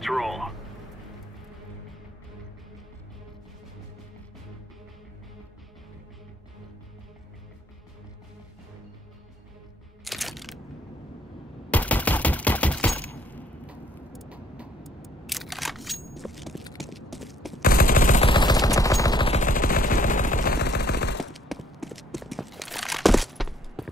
Let's roll.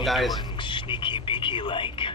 go, guys. Sneaky beaky like.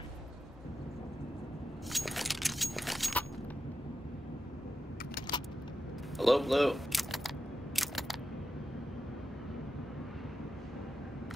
Hello, blue.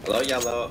Hello, yellow.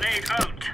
Grenade out.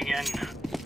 going in.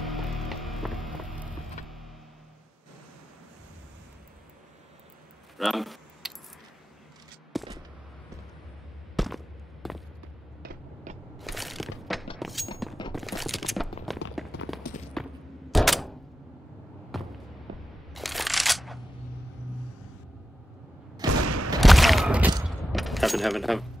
Heaven, heaven, heaven.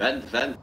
Ben ben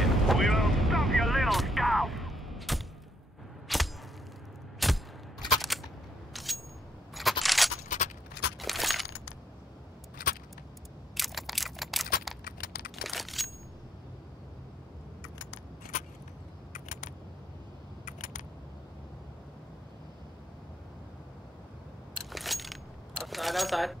Outside,